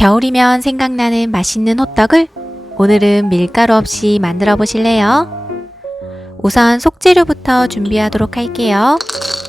겨울이면 생각나는 맛있는 호떡을 오늘은 밀가루 없이 만들어 보실래요? 우선 속재료부터 준비하도록 할게요.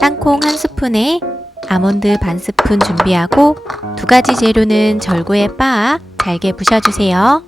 땅콩 한 스푼에 아몬드 반 스푼 준비하고 두 가지 재료는 절구에 빻아 잘게 부셔주세요.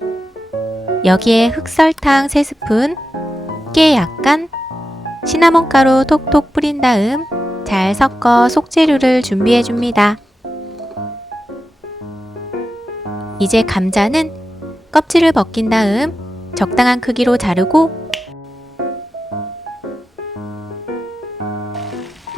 여기에 흑설탕 3스푼, 깨 약간, 시나몬 가루 톡톡 뿌린 다음 잘 섞어 속재료를 준비해 줍니다. 이제 감자는 껍질을 벗긴 다음 적당한 크기로 자르고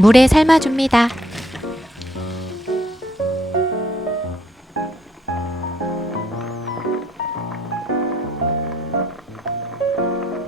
물에 삶아줍니다.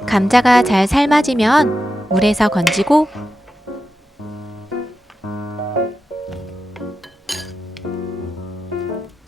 감자가 잘 삶아지면 물에서 건지고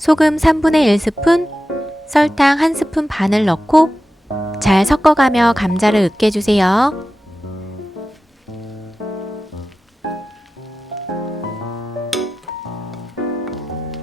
소금 3분의 1스푼, 설탕 1스푼 반을 넣고 잘 섞어가며 감자를 으깨주세요.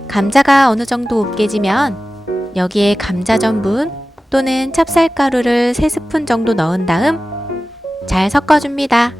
감자가 어느 정도 으깨지면 여기에 감자 전분 또는 찹쌀가루를 3스푼 정도 넣은 다음 잘 섞어줍니다.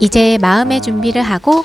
이제 마음의 준비를 하고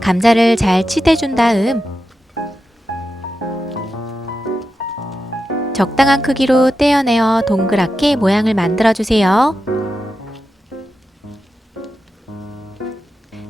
감자를 잘 치대준 다음 적당한 크기로 떼어내어 동그랗게 모양을 만들어 주세요.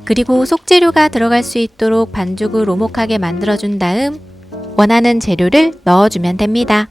그리고 속재료가 들어갈 수 있도록 반죽을 오목하게 만들어 준 다음 원하는 재료를 넣어주면 됩니다.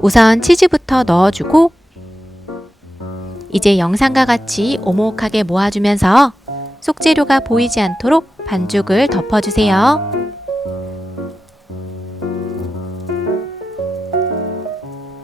우선 치즈부터 넣어주고 이제 영상과 같이 오목하게 모아주면서 속재료가 보이지 않도록 반죽을 덮어주세요.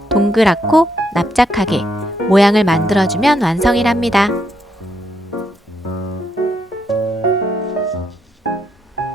동그랗고 납작하게 모양을 만들어주면 완성이랍니다.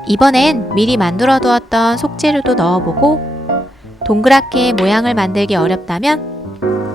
이번엔 미리 만들어 두었던 속재료도 넣어보고 동그랗게 모양을 만들기 어렵다면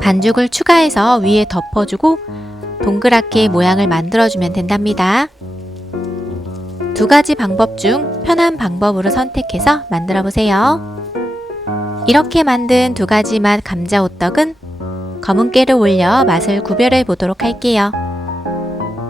반죽을 추가해서 위에 덮어주고 동그랗게 모양을 만들어주면 된답니다. 두 가지 방법 중 편한 방법으로 선택해서 만들어 보세요. 이렇게 만든 두 가지 맛 감자 호떡은 검은깨를 올려 맛을 구별해 보도록 할게요.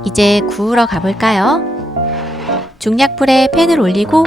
이제 구우러 가볼까요? 중약불에 팬을 올리고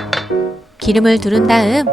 기름을 두른 다음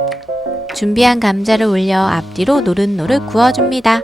준비한 감자를 올려 앞뒤로 노릇노릇 구워줍니다.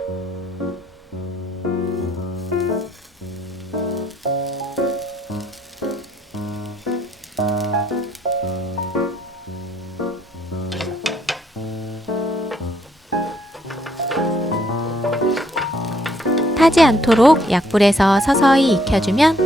타지 않도록 약불에서 서서히 익혀주면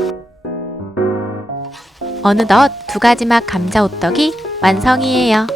어느덧 두 가지 맛 감자 호떡이 완성이에요.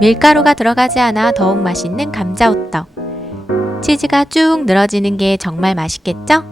밀가루가 들어가지 않아 더욱 맛있는 감자 호떡. 치즈가 쭉 늘어지는 게 정말 맛있겠죠?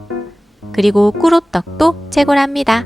그리고 꿀호떡도 최고랍니다.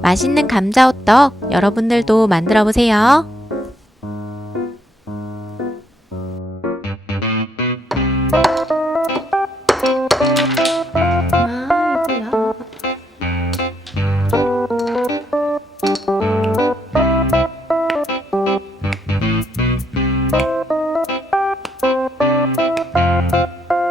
맛있는 감자 호떡 여러분들도 만들어 보세요.